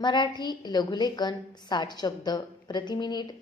मराठी लघुलेखन साठ शब्द प्रति मिनिट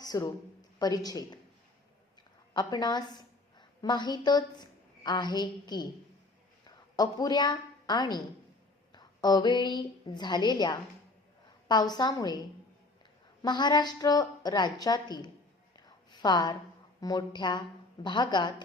सुरू परिच्छेद. आपणास माहीतच आहे की अपुऱ्या आणि अवेळी झालेल्या पावसामुळे महाराष्ट्र राज्यातील फार मोठ्या भागात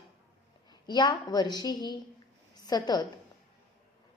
या वर्षीही सतत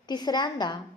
तिसऱ्यांदा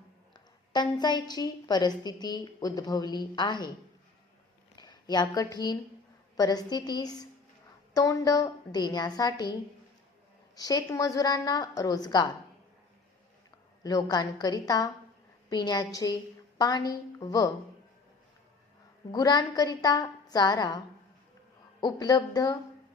टंचाईची परिस्थिती उद्भवली आहे. या कठीण परिस्थितीस तोंड देण्यासाठी शेतमजुरांना रोजगार लोकांकरिता पिण्याचे पाणी व गुरांकरिता चारा उपलब्ध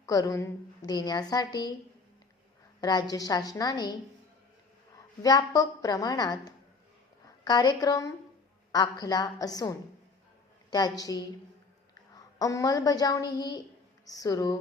करून देण्यासाठी राज्य शासनाने व्यापक प्रमाणात कार्यक्रम आखला असून त्याची अंमलबजावणीही सुरू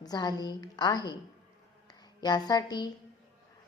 झाली आहे. यासाठी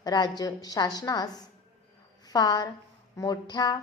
राज्य शासनास फार मोठ्या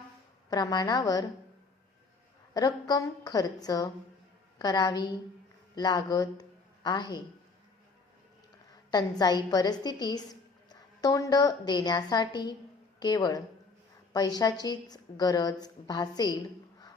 प्रमाणावर रक्कम खर्च करावी लागत आहे. टंचाई परिस्थितीस तोंड देण्यासाठी केवळ पैशाचीच गरज भासेल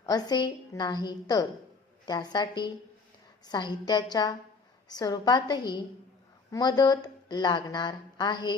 असे नाही तर. त्यासाठी साहित्याच्या स्वरूपातही मदत लागणार आहे.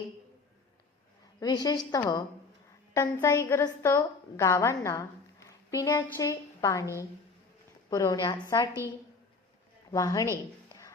विशेषत टंचाईग्रस्त गावांना पिण्याचे पाणी पुरवण्यासाठी वाहने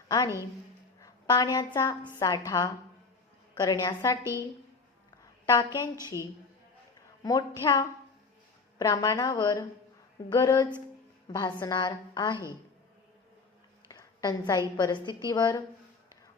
आणि पाण्याचा साठा करण्यासाठी टाक्यांची मोठ्या प्रमाणावर गरज भासणार आहे. टंचाई परिस्थितीवर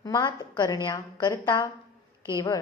मात करण्याकरता केवळ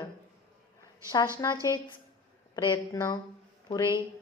शासनाचेच प्रयत्न पुरे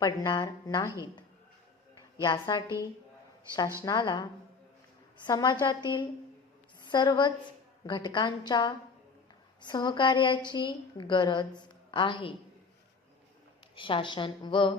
पडणार नाहीत. यासाठी शासनाला समाजातील सर्वच घटकांच्या सहकार्याची गरज आहे. शासन व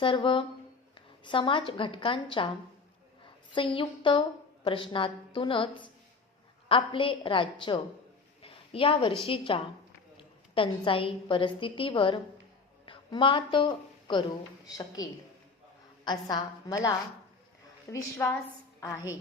सर्व समाज घटकांच्या संयुक्त प्रश्नातूनच आपले राज्य या वर्षीच्या टंचाई परिस्थितीवर मात करू शकेल असा मला विश्वास आहे.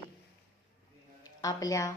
आपल्या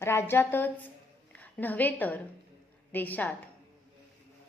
राज्यातच नव्हे तर देशात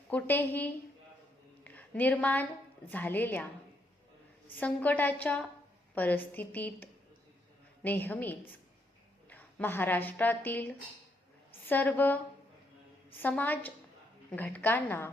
कुठेही निर्माण झालेल्या संकटाच्या परिस्थितीत नेहमीच महाराष्ट्रातील सर्व समाज घटकांना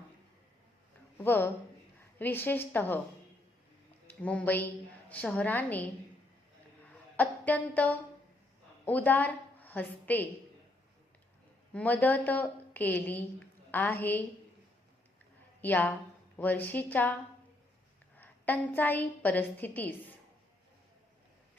व विशेषत मुंबई शहराने अत्यंत उदार हस्ते मदत केली आहे. या वर्षीच्या टंचाई परिस्थितीस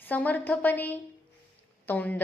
समर्थपणे तोंड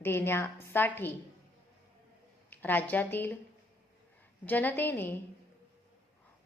देण्यासाठी राज्यातील जनतेने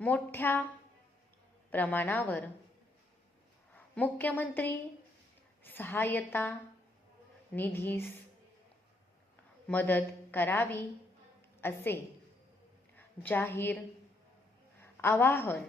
मोठ्या प्रमाणावर मुख्यमंत्री सहाय्यता निधीस मदत करावी असे जाहीर आवाहन.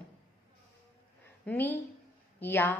मी या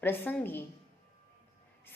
प्रसंगी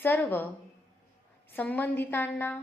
सर्व संबंधितांना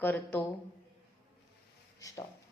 करतो. स्टॉप.